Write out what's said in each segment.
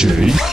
DJ.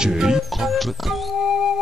DJ Contra.